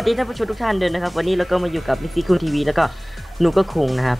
สวัสดีท่านผู้ชมทุกท่านเดินนะครับ วันนี้เราก็มาอยู่กับนิซิคุงทีวีแล้วก็หนูก็คุงนะครับ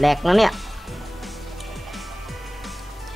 แหลกแล้วเนี่ย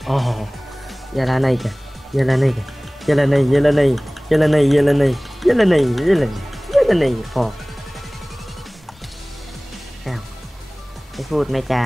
อ๋อเยาลาไนกันเยาลาไนกันเยาลาไนเยาลาไนเยาลาไนเยาลาไนเยาลาไนเยาลาไนเยาลาไนพออ้ ไม่พูดไม่จา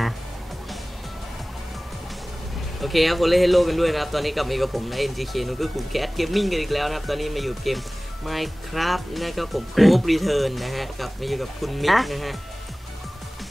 โอเคครับคนเล่นเฮลโลกันด้วยนะครับ ตอนนี้กลับมาอยู่กับผมนะ NGK นุก็กลุ่มแคสเกมมิ่งกันอีกแล้วนะครับ ตอนนี้มาอยู่เกม Minecraft นะครับผม Co-op Return นะฮะกลับมาอยู่กับคุณมิกอะนะฮะ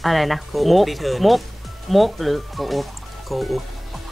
อะไรนะโคอุปมุก return มุกมุกหรือโคอุป Co-op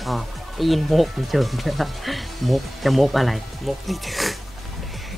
อ๋อได้ยินมุกเฉยๆมุกจะมุกอะไร มก Return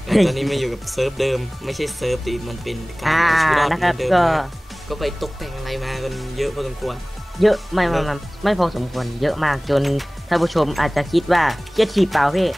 นะตอนนี้มาอยู่กับเซิร์ฟเดิม ไม่ใช่เซิร์ฟแต่มันเป็นการอ่าเอาชีวิตรอดนะครับเหมือนเดิมก็นะ ก็ไปตกแต่งอะไรมากันเยอะพอสมควร เยอะไม่ไม่ไม่ไม่พอสมควร เยอะมากจนท่านผู้ชมอาจจะคิดว่าเชียร์ทีบเปล่าพี่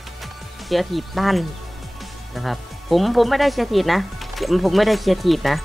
เชียร์ทีบบ้านนะครับ ผมผมไม่ได้เชียร์ทีบนะผมไม่ได้เชียร์ทีบนะ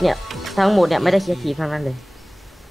เนี่ยทั้งหมดเนี่ยไม่ได้เชียร์ทีบทั้งนั้นเลย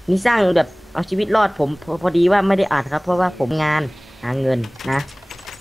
นี่สร้างแบบเอาชีวิตรอดผมพอพอดีว่าไม่ได้อัดครับ เพราะว่าผมงานหาเงินนะ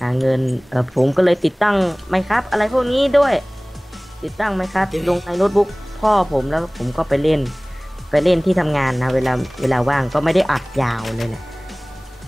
หาเงินเออผมก็เลยติดตั้งไมครับ อะไรพวกนี้ด้วย ติดตั้งไมครับเย้ลงในโน้ตบุ๊ก พ่อผมแล้วผมก็ไปเล่น ไปเล่นที่ทำงานนะเวลาเวลาว่างก็ไม่ได้อัดยาวเลยแหละ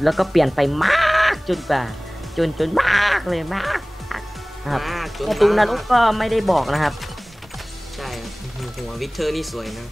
แล้วก็เปลี่ยนไปมากจนกว่า จนจนมากเลยมากนะครับมากจนประตูนรกมากก็ไม่ได้บอกนะครับ ใช่ครับหัววิเทอร์นี่สวยนะ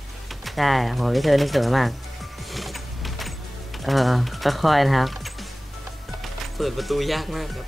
ใช่โหพี่เธอนี่สวยมาก เออค่อยๆนะครับ เปิดประตูยากมากครับ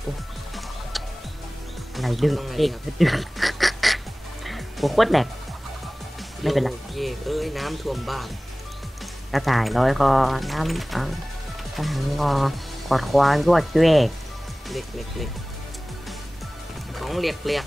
อะไรดึงต้องไงเด็กครับดึงโอ้โคตรแหลก ไม่เป็นไรโยกเยกเอ้ยน้ำท่วมบ้านกระต่ายร้อยคอน้ำอังทหารงอขอดควานรวดจ้วกเล็กเล็กเล็กของเรียกเรียก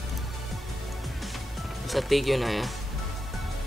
สติ๊กอยู่ไหนอะ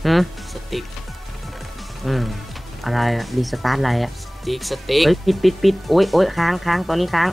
หืมสติ๊กอืมอะไรอะรีสตาร์ทอะไรอะสติ๊กสติ๊กเฮ้ยปิดปิดปิดโอ้ยโอ้ยค้างค้างตอนนี้ค้าง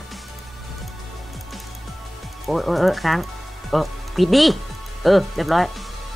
โอ้ยโอ้ยเออค้างเออปิดดิเออเรียบร้อย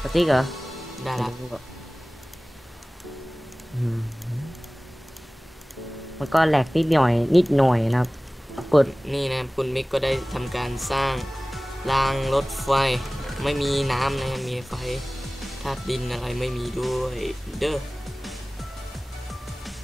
สติ๊กเหรอ ได้ละอืมมันก็แหลกนิดหน่อย นิดหน่อยนะครับเปิดนี่นะคุณมิกก็ได้ทำการสร้างรางรถไฟ ไม่มีน้ำนะมีไฟธาตุดินอะไรไม่มีด้วย เด้อ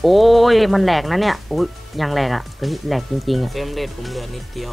โอ้ยมันแหลกนะเนี่ยอุ้ยยังแหลกอะเฮ้ยแหลกจริงๆอะเฟรมเรทผมเหลือนิดเดียว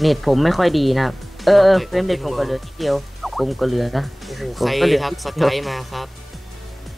เน็ตผมไม่ค่อยดีนะครับเออเออโอเคเฟรมเด็ผมก็เหลือทีเดียว ผมก็เหลือนะโอ้โหผมใครก็เหลือทักสกายมาครับ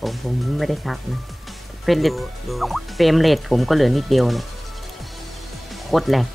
ผมผมไม่ได้ทักนะเฟรมเรดูทดูเฟรมเรทผมก็เหลือนิดเดียวเนี่ยโคตรแหลก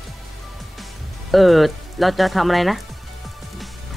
เออ เราจะทำอะไรนะ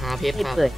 หาเพชรไม่ครับเปิด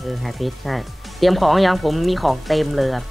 เออแฮปปี้ใช่ เตรียมของยังผมมีของเต็มเลยครับ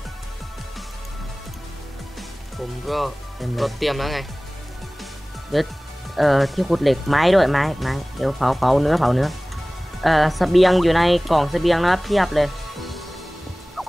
ผมก็เต็มเลกยดเตรียมแล้วไงเอ่อที่ขุดเหล็กไม้ด้วยไม้ไม้เดี๋ยวเผาเผาเนื้อเผาเนื้อ เอ่อเสบียงอยู่ในกล่องเสบียงนะครับเพียบเลย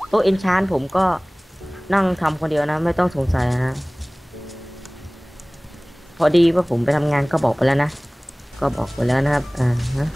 โต๊ะเอนชานผมก็นั่งทำคนเดียวนะ ไม่ต้องสงสัยนะพอดีว่าผมไปทำงานก็บอกไปแล้วนะ ก็บอกไปแล้วนะครับอ่าฮะ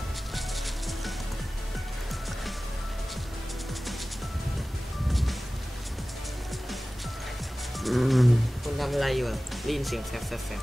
อืมคุณทำอะไรอยู่อะได้ยินเสียงแฟบแฟบแฟบ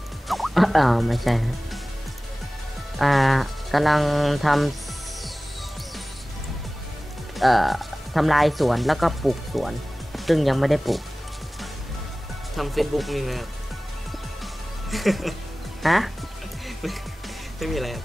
อ่าไม่ใช่ครับอ่ากำลังทำเอ่อ ทำลายสวนแล้วก็ปลูกสวน ซึ่งยังไม่ได้ปลูกทำเฟซบุ๊กนี่นะครับฮะไม่มีอะไรครับ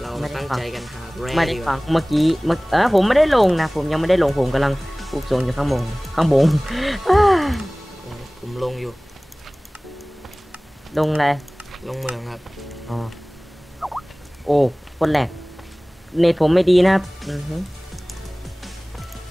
เราไม่ได้ตั้งฟังใจกันหาแร่ไม่ได้ดีกฟัว่างเมื่อกี้เมื่อเออผมไม่ได้ลงนะผมยังไม่ได้ลงผมกำลังปลูกสวนอยู่ข้างบนข้างบนอ้าผมลงอยู่ ลงอะไรลงเมืองครับอ๋อโอ้คนแหลกเน็ตผมไม่ดีนะครับอือฮึ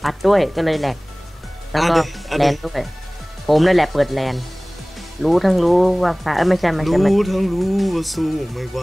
อัดด้วยก็เลยแหลกแล้วก็อะดิอะดิแลนด้วยผมนั่นแหละเปิดแลนรู้ทั้งรู้ว่าฟ้าเอ้ยไม่ใช่ไม่ใช่ไม่รู้ทั้งรู้ว่าสู้ไม่ไหว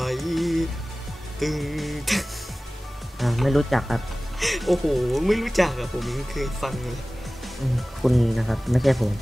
ตึงอ่าไม่รู้จักครับ โอ้โห ไม่รู้จักอะผมยังเคยฟังเลยอืมคุณนะครับ ไม่ใช่ผม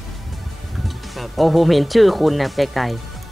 ครับโอ้ผมเห็นชื่อคุณนะไกล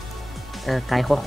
ๆเออไกลโคตรโ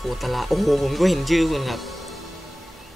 คตรละโอ้โหผมก็เห็นชื่อคุณครับ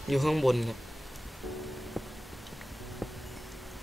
อยู่ข้างบนครับ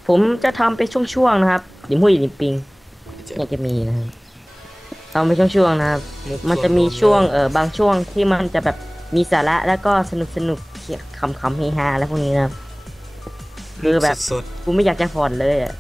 ผมจะทำไปช่วงๆนะครับดิมหุยดิมปิงเนี่ยจะมีนะครับทำไปช่วงๆนะครับมุกมันจะมีช่วงเออบางช่วงที่มันจะแบบมีสาระแล้วก็สนุกสนุกขำขำๆเฮฮาอะไรพวกนี้นะครับคือแบบสดกูไม่อยากจะผ่อนเลยอะ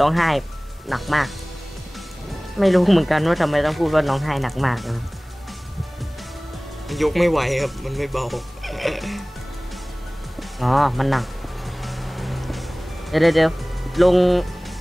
ร้องไห้หนักมาก ไม่รู้เหมือนกันว่าทำไมต้องพูดว่าร้องไห้หนักมากนะครับๆมันยกไม่ไหวครับ มันไม่เบา อ๋อ มันหนัก เดี๋ยวเดี๋ยวเดี๋ยว ลง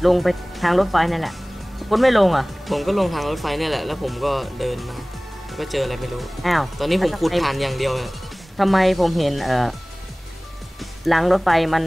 ลงไปทางรถไฟนั่นแหละคุณไม่ลงเหรอะผมก็ลงทางรถไฟเนี่ยแหละ แล้วผมก็เดินมา ก็เจออะไรไม่รู้ อ้าวตอนนี้ผมแล้วขุดทำไมผ่านอย่างเดียวอะทำไมผมเห็นเอ่อรางรถไฟมัน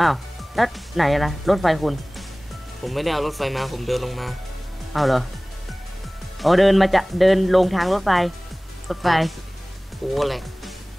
อ้าวแล้วไหนล่ะ รถไฟคุณผมไม่ได้เอารถไฟมา ผมเดินลงมา เอาเหรออ๋อเดินมาจะเดินลงทางรถไฟรถไฟ โอ้แหลก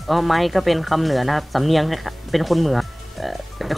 อ๋อไม้ก็เป็นคำเหนือนะครับ สำเนียงคล้ายๆเป็นคนเหนือเอ่อเป็น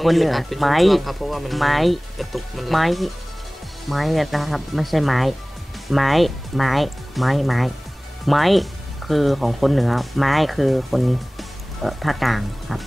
คนเหนือต้งดดเป็นไม้ช่วงๆครับเพราะว่ามันไม้กระตุกมันแหลกไม้ ไม้นะครับ ไม่ใช่ไม้ ไม้ ไม้ ไม้ ไม้ ไม้คือของคนเหนือ ไม้คือคนเอ่อภาคกลางครับ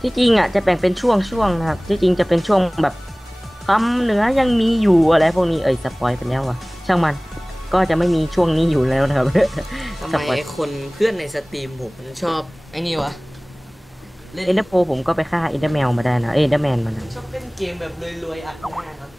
ที่จริงอะจะแบ่งเป็นช่วงช่วงๆนะครับ ที่จริงจะเป็นช่วงแบบคำเหนือยังมีอยู่อะไรพวกนี้เอ่ยสปอยไปแล้วอะ ช่างมันก็จะไม่มีช่วงนี้อยู่แล้วนะครับทำสไมปอยไอ้คนเพื่อนในสตรีมผมมันชอบไอ้นี่วะ เล่นเอ็นเดอร์โพผมก็ไปฆ่าเอ็นเดอร์แมวมาได้นะเอ็นเดอร์แมนมานะชอบเล่นเกมแบบรวยๆอัดหน้าครับ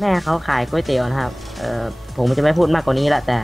แม่เขาขายก๋วยเตี๋ยวนะครับ เอ่อผมจะไม่พูดมากกว่านี้ละแต่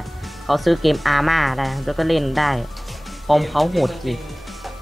เขาซื้อเกมอาร์มาได้นะครับแล้วก็เล่นได้คอมเขาโหดจริง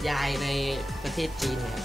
ยายในประเทศจีนเนี่ย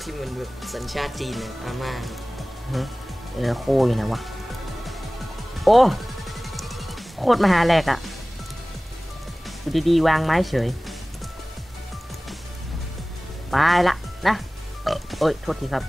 ที่มันแบบสัญชาติจีนเนี่ยอาม่าเออโคอยู่ไหนวะ โอ้ โคตรมหาแหลกอะอยู่ดีๆวางไม้เฉย ไปละนะโอ้ยโทษทีครับ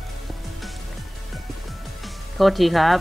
โทษทีครับ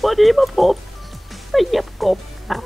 พอดีมาผมไปเหยียบกบอะ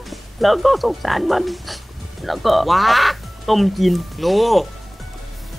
แล้วก็สงสารมัน แล้วก็ว้าต้มกินโน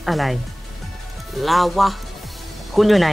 อะไร ลาวะคุณอยู่ไหน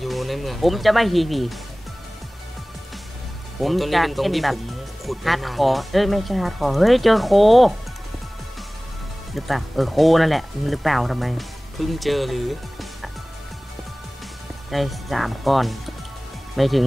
อยู่ในเมือง ผมจะไม่ทีพีผมตรงจะนี้เป็นตรงเล่นที่แบผบมขุดฮาร์ดนานคอร์เอ้ยไม่ใช่ฮาร์ดคอร์เฮ้ยเจอโค หรือเปล่า เออโคนั่นแหละหรือเปล่าทำไมเพิ่งเจอหรือได้สามก้อน ไม่ถึง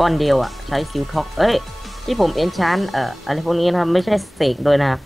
ก้อนเดียวอะใช้ซิลท็อก เอ้ย ที่ผมเอนชานเอ่ออะไรพวกนี้นะครับ ไม่ใช่เสกโดยนะครับ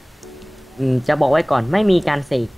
อืมจะบอกไว้ก่อนไม่มีการเสก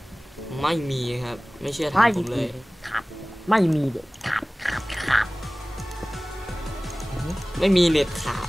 ไม่มีครับ ไม่เชื่อไม่ทางผมเลมียขาดไม่มีเด็ดขาดขาดขาดไม่มีเน็ตขาด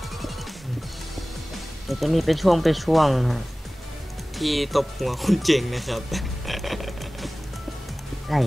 เดี๋ยวจะมีเป็นช่วงเป็นช่วงนะ ครับที่ตบหัวคุณเจ๋งนะครับได้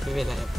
ไม่เป็นไรครับ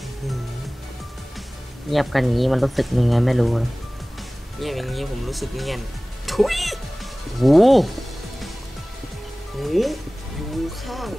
อื้อหือเงียบกันอย่างนี้มันรู้สึกยังไงไม่รู้นะเนี่ยอย่างนี้ผมรู้สึกเงียนทุยโอ้หูอยู่ข้าง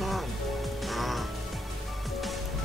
ข้างๆตา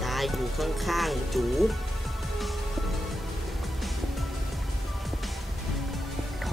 ตาอยู่ข้างๆจู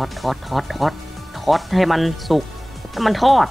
อดทอดทอดทอดทอดให้มันสุกให้มันทอด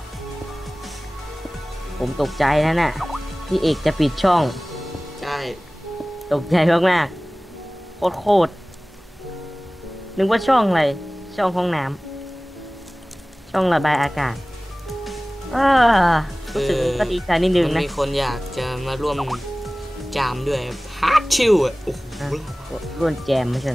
ผมตกใจนะน่ะพี่เอกจะปิดช่อง ใช่ ตกใจมากๆโคตรโคตรนึกว่าช่องอะไร ช่องห้องน้ำช่องระบายอากาศเออรู้สึกก็ดีใจนิดนึงมันนะมีคนอยากจะมาร่วมจามด้วยฮาร์ดชิวอะโอ้โหอะร่วนแจมไม่ใช่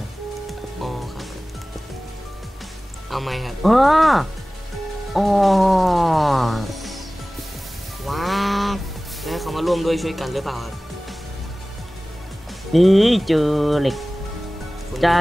เอาไหมครับอ๋ออ๋อว้าบแล้วเขามาร่วมด้วยช่วยกันหรือเปล่าครับนี่เจอเหล็ก คุณจะ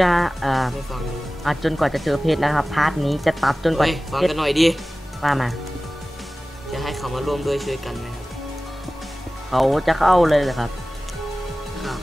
จะเอ่อไม่ฟังเลยอะจนกว่าจะเจอเพชรนะครับ พาร์ทนี้จะตัดจนกว่าเฮ้ยฟังเพชกัรนหน่อยดิว่ามา จะให้เขามาร่วมด้วยช่วยกันไหมครับเขาจะเข้าเลยเหรอครับ ครับ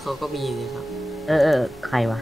เขาก็มีสิครับ เออเออใครวะ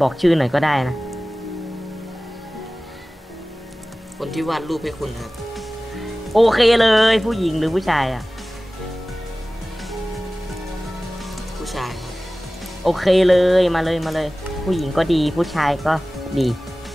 บอกชื่อหน่อยก็ได้นะ คนที่วาดรูปให้คุณครับ โอเคเลยผู้หญิงหรือผู้ชายอะ ผู้ชายครับ โอเคเลยมาเลยมาเลย ผู้หญิงก็ดีผู้ชายก็ดี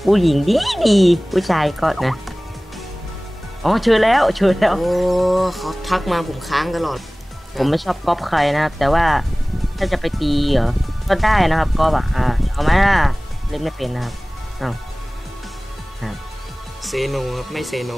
ผู้หญิงดีดีผู้ชายก็นะอ๋อเชิญแล้วเชิญแล้วโอ้เขาทักมาผมค้างตลอด ผมไม่ชอบก๊อปใครนะครับแต่ว่าถ้าจะไปตีเหรอ ก็ได้นะครับก็แบบอ่าเอาไหมล่ะเล่นไม่เป็นนะครับเอาเซโนครับไม่เซโน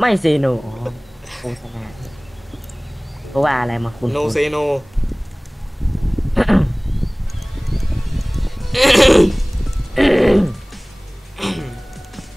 ไม่เซโนอ๋อโฆษณาเพราะว่าอะไรมาคุณโนเซโน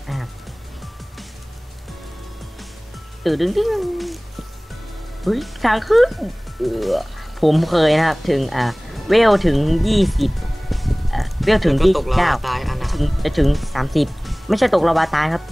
อ่าตื่นดึงดึงเฮ้ยทางขึ้นเออ ผมเคยนะครับถึงอ่าเวลถึงยี่สิบอ่าเวลถึงก็ที่ตกลาเก้าตายอนาถถึงจะถึงสามสิบไม่ใช่ตกระบาตายครับ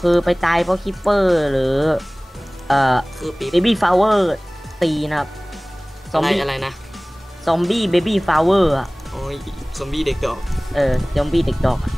คือไปตายเพราะคิปเปอร์หรือ เอ่อคือปีเบบี้ฟลาวเวอร์ตีนะครับซออะมไรบี้อะไรนะซอมบี้เบบี้ฟลาวเวอร์อะโอ้ยซอมบี้เด็กดอก เออซอมบี้เด็กดอกอะ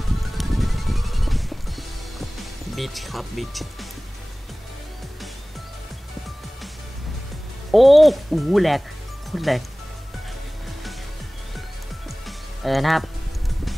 บิชครับบิช โอ้โหแหลกโคตรแหลกเออนะครับ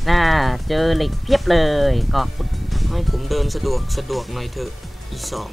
น่าเจอเหล็กเพียบเลยก็ขุดให้ผมเดินสะดวกสะดวกหน่อยเถอะอีสอง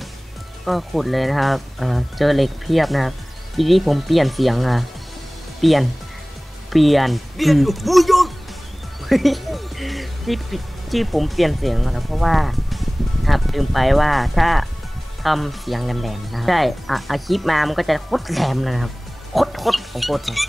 ก็ขุดเลยนะครับเออเจอเหล็กเพียบนะครับทีนี้ผมเปลี่ยนเสียงอะเปลี่ยนเปลี่ยนเบียนโอ้ยโยนที่ปิดที่ผมเปลี่ยนเสียงนะเพราะว่าครับลืมไปว่าถ้า ทำเสียงแหลมๆนะครับ ใช่อะอาคลิปมามันก็จะโคตรแหลมนะครับ โคตรโคตรของโคตรนะ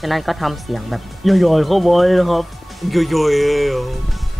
ฉะนั้นก็ทำเสียงแบบย่อยๆเข้าไว้นะครับโยโย่เ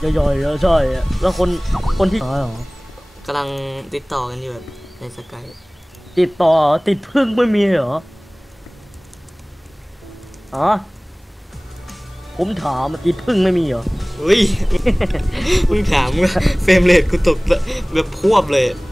อ้ยย่อยๆแล้วใช่อะแล้วคนคนที่อ๋อกำลังติดต่อกันอยู่แบบในสกายติดต่อติดพึ่งไม่มีเหรออ๋อผมถามติดพึ่งไม่มีเหรอเฮ้ยมึงถามว่าเฟรมเรทกูตกแบบพวบเลยเฟ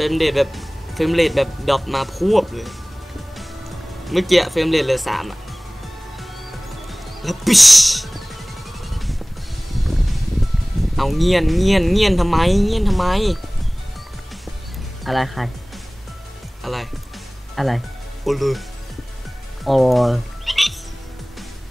รมเรทแบบเฟรมเรทแบบดรอปมาพวบเลย เมื่อกี้เฟรมเรทเหลือสามอะแล้วปิชเอาเงียนเงียนเงียนทำไมเงียนทำไม อะไรใคร อะไร อะไร โอ้เลยโอ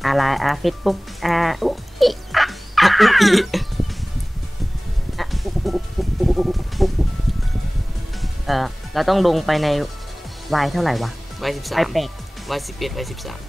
อะไรอะเฟซบุ๊กอะอุ๊อะอุ๊ยอีเออเราต้องลงไปในวายเท่าไหร่วะใบสิบสาวายมแปดใบสิบเอ็ดใบสิบสาม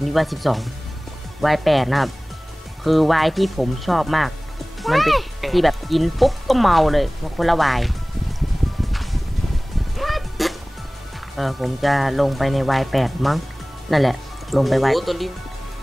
นี่วายสิบสองวายแปดนะครับ คือวายที่ผมชอบมาก มันเป็นที่แบบกินปุ๊บก็เมาเลยมันคนละวายเออผมจะลงไปในวายแปดมั้ง นั่นแหละ ลงไปวายโอ้ตัวนี้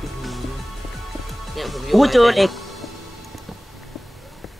อื้อหือเนี่ยผมอยู่อู้ไว้เจอเหล็ก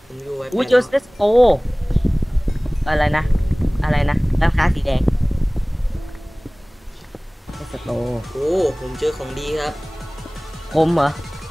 ผมอยู่ไว้อู้เจอสเตสโต อะไรนะ อะไรนะร้านค้าสีแดงสเตสโตโอ้ผมเจอของดีครับ ผมเหรอ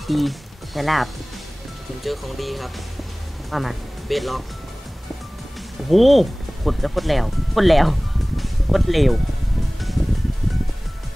ดีจะลาบ ผมเจอของดีครับมามาเบดล็อกโอ้โหขุดแล้วโคตรแล้วโคตรแล้วโคตรเร็ว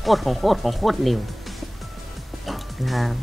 โคตรของโคตรของโคตรเร็วนะครับ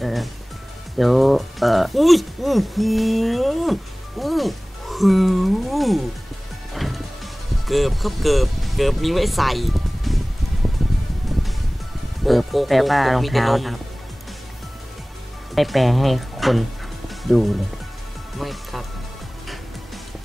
เออเดี๋ยวเอออุ้ยอู้หูอู้ หูเกือบครับเกือบเกือบมีไว้ใส่เออแปลว่ารองมีแต่เท้านมครับไม่แปลให้คนดูเลย ไม่ครับ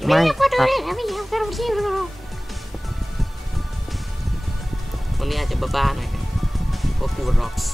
ไม่ครับวันนี้อาจจะบ้าๆหน่อยนะเพราะกูร็อกส์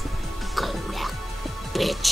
กูร็อกเบช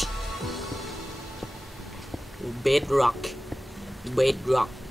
เบดร็อกเบดร็อก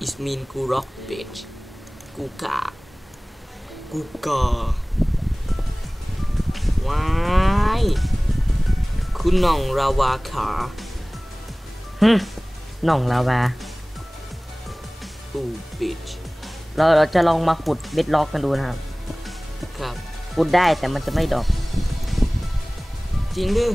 is mean กูร็อกเบชกูกากูกาว้ายคุณน้องราวาขาหึหน่องลาวาอูเบชเราเราจะลองมาขุดเบ็ดล็อกกันดูนะครับ ครับขุดได้แต่มันจะไม่ดอก จริงด้วย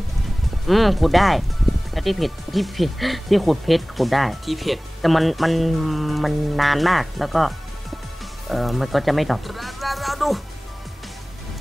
อืมขุดได้แต่ ที่ผิดที่ผิดที่ขุดเพชรขุดได้ ที่เผ็ดแต่มันมันมันนานมากแล้วก็ เออมันก็จะไม่ดรอปราราราดู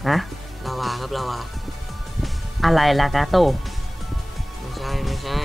นะลาวาครับลาวาอะไรลากาโตไม่ใช่ไม่ใช่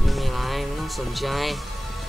ไม่มีอะไรไม่ต้องสนใจ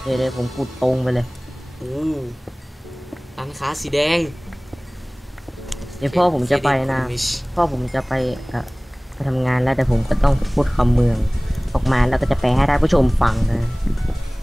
เดี๋ยวเดี๋ยวผมขุดตรงไปเลยอู้ร้านค้าสีแดงเดี๋ยวพ่อผมจะไปนะเครดิตพ่อผมจะไปเอ่อไปทำงานแล้วแต่ผมก็ต้องพูดคำเมือง ออกมาแล้วก็จะแปลให้ท่านผู้ชมฟังนะ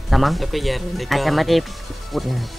แต่มั้งแล้วก็ยาลาเนอาจกาจะไม่ได้พูดนะครับ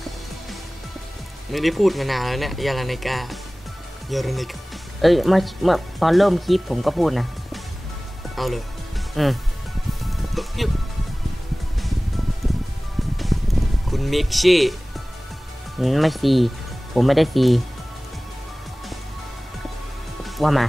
ไม่ได้พูดมานานแล้วเนี่ยยาลาเนกายาลาเนกาเอ้ยเมื่อเมื่อตอนเริ่มคลิปผมก็พูดนะเอาเลย อืมคุณมิกชี่อืมไม่ซีผมไม่ได้ซีว่ามา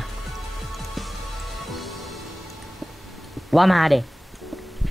ว่ามาเด็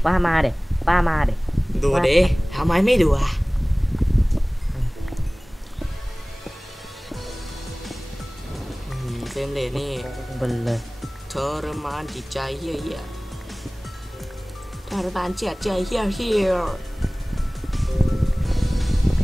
ว่ามาเด็ว่ามาเด็ดูเด้ทำไมไม่ดูอะอืมเฟรมเรทนี่บนเลยทรมานจิตใจเฮี้ยเฮี้ยทรมานจิตใจเฮี้ยเฮี้ย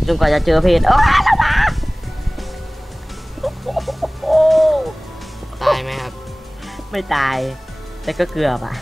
จนกว่าจะเจอเพจเอ้ยระวังโอ้ตายไหมครับ ไม่ตาย แต่ก็เกือบอะ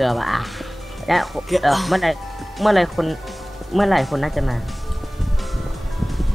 เกือบอะแล้วเออเมื่อไหรเมื่อไหรคน เมื่อไหร่คนน่าจะมา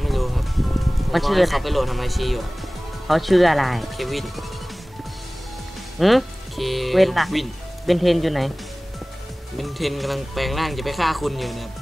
ไม่รู้ครับมันชื่อว่าอะไรเขาไปโหลดทำไมชีอยู่อะเขาชื่ออะไรเควินหืมเคเว้นล่ะวินเบนเทนอยู่ไหนเบนเทนกำลังแปลงร่างจะไปฆ่าคุณอยู่นะครับ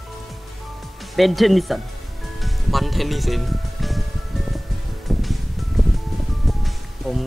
เบนเทนนิสันบันเทนนิสินผม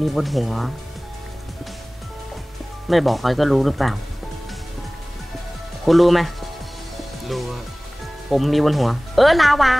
มีบนหัว ไม่บอกใครก็รู้หรือเปล่า คุณรู้ไหมรู้ครับผมมีบนหัว เออลาวา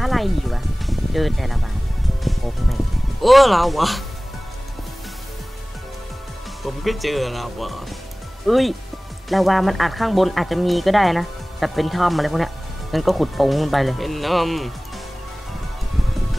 อะไรอยู่วะเจอแต่ลาวาโอ้ไม่งโอ้ลาวะผมก็เจอลาวะเอ้ยลาวามันอาจข้างบนอาจจะมีก็ได้นะแต่เป็นถ้ำอะไรพวกเนี้ยงั้นก็ขุดโปงลงไปเลย เป็นน้ำ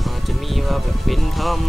อาจจะมีว่าแบบเป็นทอม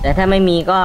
แต่ถ้าไม่มีก็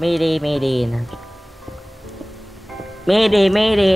ไม่ดีไม่ดีนะไม่ดีไม่ดี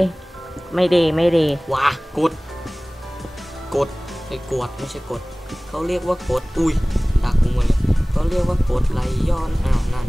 ไม่ดีไม่ดีว้ากดกดไอ้กดไม่ใช่กดเขาเรียกว่ากดอุ้ยดักกูหมดเลยเขาเรียกว่ากดไหลย้อนอ้าวนั่น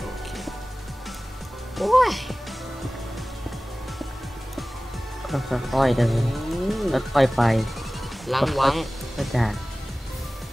โอเคโอ้ยค่อยๆเดินค่อยๆไปหลังวังก็จะ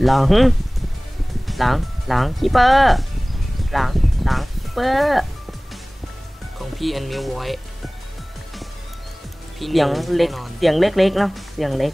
หลังหลังหลังคีเปอร์ หลังหลังคีเปอร์ของพี่แอนมิวไว้พี่เสียงนิวเล็กแน่นอนเสียงเล็กๆเนาะเสียงเล็ก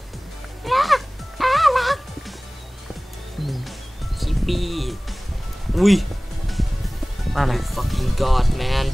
อืมคิปปี้อุ้ยว่ามา you fucking god man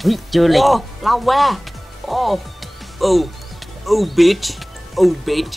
เฮ้ยเจอเหล็กโอ้ลาวแวโอ้โอ้โอ้ bitch โอ้ bitch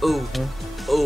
โอ้โอ้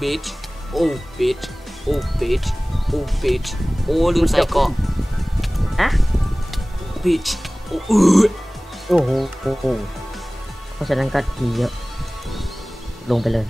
bitch โอ้ bitch โอ้ bitch โอ้ bitch โอ้ลืมใส่เกาะอะ bitch โอ้อื้อโอ้โหโอ้โหเพราะฉะนั้นก็มีเยอะ ลงไปเลย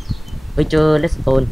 ไปเจอเลสโตน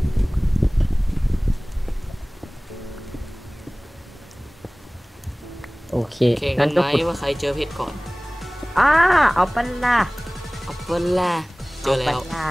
โอเคแข่งกังั้นนไหก็มขุดว่าใครเจอเพชรก่อนอ้าเอาปันล่ะเอาเปิลล่ะเจอแล้วาปันล่ะ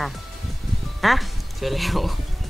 ฮะเจอแล้ว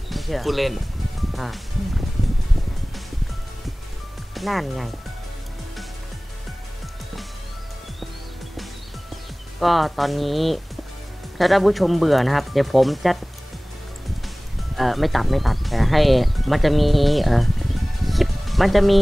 ไม่เชื่อกูเล่นอ่า นั่นไง ก็ตอนนี้ถ้าท่านผู้ชมเบื่อนะครับ เดี๋ยวผมจะเอ่อไม่ตัดไม่ตัดแต่ให้มันจะมีเอ่อคลิปมันจะมี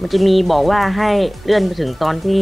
มันจะมีบอกว่าให้เลื่อนไปถึงตอนที่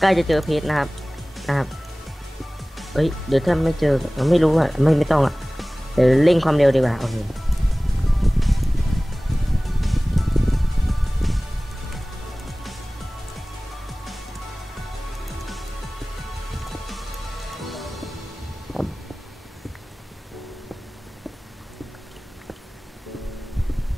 ใกล้จะเจอเพจนะครับนะครับเอ้ยเดี๋ยวถ้าไม่เจอไม่รู้อะไม่ไม่ต้องอะเดี๋ยวเร่งความเร็วดีกว่าโอเค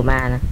ียวมานะ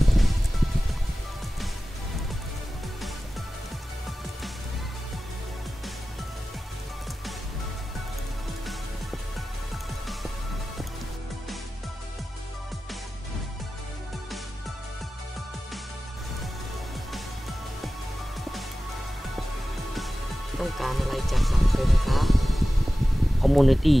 มมูนิตี้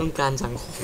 ต้องการสังคม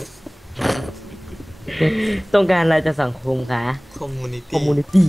ต้องการอะไรจากสังคมคะคอมมูนิคอตี้มมูนิตี้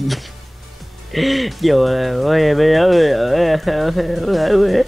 เดี๋ยวเลยเว้ยไม่เอาเลยเออเออเออเว้ย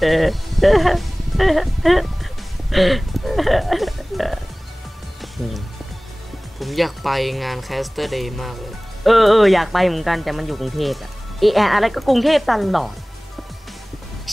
เอออืมผมอยากไปงานแคสเตอร์เดย์มากเลย เออเอออยากไปเหมือนกันแต่มันอยู่กรุงเทพอะเอแออะไรก็กรุงเทพตลอด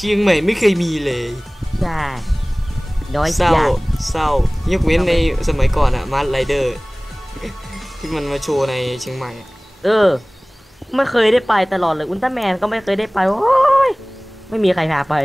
เชียงใหม่ไม่เคยมีเลย ใช่น้อยเศร้าอยากเศร้ายกเว้นในสมัยก่อนอะมาร์ไรเดอร์ที่มันมาโชว์ในเชียงใหม่อะเออ ไม่เคยได้ไปตลอดเลยอุลตร้าแมนก็ไม่เคยได้ไปโอ้ยไม่มีใครพาไป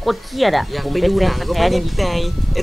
โคตรเครียดอะอยากผมไปเป็นดูแฟหนนังก็แท้ไม่จได้ริงไป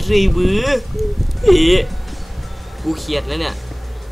เรวือเฮ้ยกูเครียดแล้วเนี่ย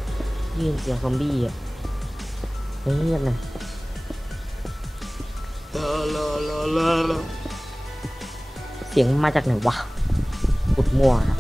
ๆยืนเสียงซอมบี้อะเงียบๆนะ เสียงมาจากไหนวะปุดมั่วนะ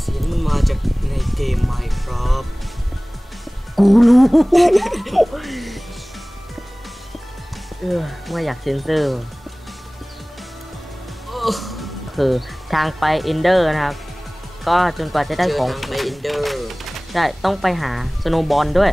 เสียงมันมาจากในเกมไมครับกูรู้เออว่าอยากเซนเซอร์ คือทางไปเอนเดอร์นะครับ ก็จนกว่าจะได้เจอของทางไปอินเดอร์ใช่ต้องไปหาสโนบอลด้วย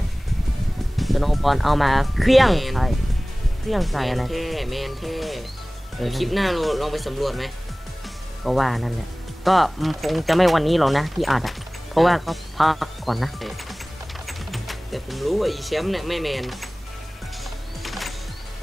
สโนบอลเอามาเครื่องแมนใส่ เครื่องแมใส่อะไรนแท้แมนแท้เออคลิปหน้าเราลองไปสำรวจไหมก็ว่านั่นแหละก็คงจะไม่วันนี้หรอกนะที่อัดอะ เพราะว่าก็พักก่อนนะแต่ผมรู้ว่าอีแชมป์เนี่ยไม่แมน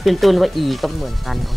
ขึ้นต้นว่าอีก็เหมือนกันเอา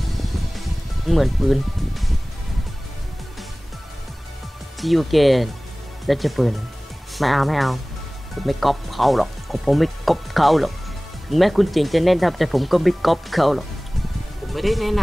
มันเหมือนปืนซีอูเกนแล้วจะปืนไม่เอาไม่เอาผมไม่ก๊อปเขาหรอกผมไม่ก๊อปเขาหรอกถึง แม้คุณเจ๋งจะแนะนำแต่ผมก็ไม่ก๊อปเขาหรอกผมไม่ได้แนะน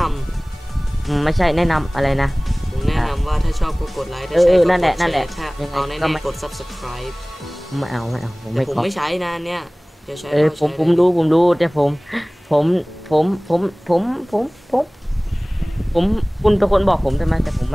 ำอืมไม่ใช่แนะนำอะไรนะ ผมแนะนำว่าถ้าชอบก็กดไลค์ถ้าเออใช่เออก็นั่นแหละกดนั่นแหละชร์ถ้ายังไงเอาแน่ก็ไม่ ๆกด subscribe ไม่เอาไม่เอาผมแต่ไม่ผมก๊อป ไม่ใช้นานเนี่ยเดี๋ยวใช้เออก็ผมใช้ผมเลยรู้ผมรู้แต่ผม ผมผมผมผมผมผมผมคุณเป็นคนบอกผมใช่ไหมแต่ผมไม่